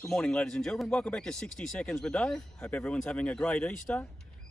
Good morning, ladies and gentlemen. Welcome back to 60 Seconds with Dave. Hope everyone's having a great Easter.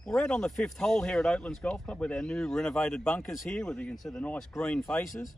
We're out on the fifth hole here at Oatlands Golf Club with our new renovated bunkers here, where you can see the nice green faces.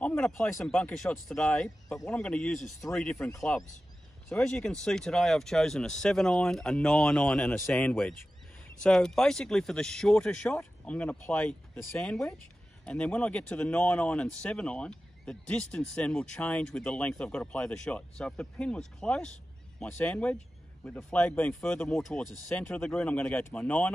I'm going to play some bunker shots today, but what I'm going to use is three different clubs. So as you can see today, I've chosen a 7 iron, a 9 iron and a sand wedge. So basically for the shorter shot, I'm going to play the sand wedge. And then when I get to the 9 iron and 7 iron, the distance then will change with the length I've got to play the shot. So if the pin was close, my sand wedge, with the flag being further more towards the center of the green, I'm going to go to my 9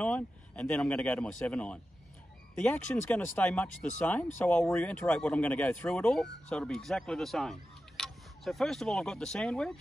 iron, and then I'm going to go to my 7 iron. The action's going to stay much the same, so I'll reiterate what I'm going to go through it all, so it'll be exactly the same. So first of all, I've got the sand wedge.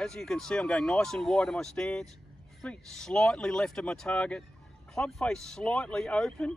As you can see, I'm going nice and wide in my stance, feet slightly left of my target, club face slightly open,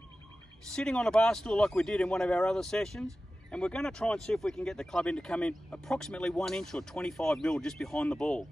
sitting on a bar stool like we did in one of our other sessions, and we're going to try and see if we can get the club in to come in approximately one inch or 25 mil just behind the ball.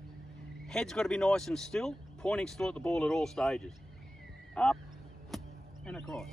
Head's got to be nice and still, pointing still at the ball at all stages. Up and across.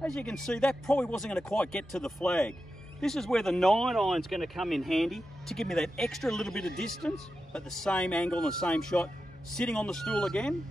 As you can see, that probably wasn't going to quite get to the flag. This is where the 9 iron's going to come in handy to give me that extra little bit of distance, but the same angle and the same shot. Sitting on the stool again,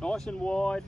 nice and wide,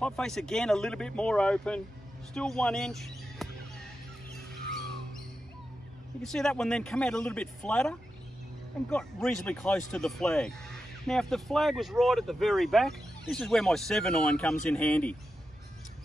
Club face again a little bit more open, still one inch. You can see that one then come out a little bit flatter and got reasonably close to the flag. Now if the flag was right at the very back, this is where my 7 iron comes in handy.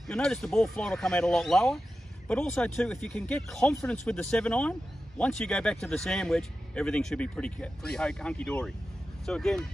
You'll notice the ball flight will come out a lot lower, but also too, if you can get confidence with the 7 iron, once you go back to the sand wedge, everything should be pretty, pretty hunky-dory. So again,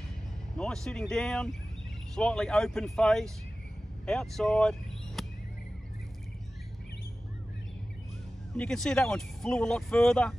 nice sitting down, slightly open face, outside. And you can see that one flew a lot further.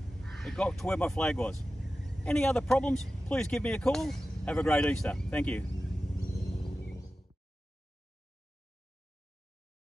It got to where my flag was. Any other problems, please give me a call. Have a great Easter. Thank you.